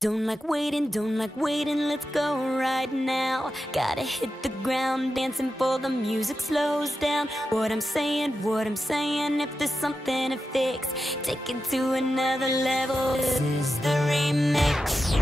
Don't like waiting, don't like waiting, let's go right now. Gotta hit the ground, dancing for the music slows down. What I'm saying, what I'm saying, if there's something to fix, take it to another level. This is the remix.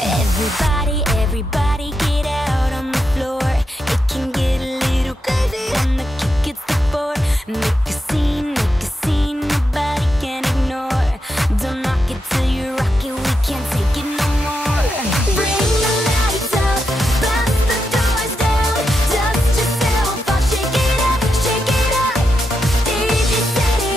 Everybody, everybody.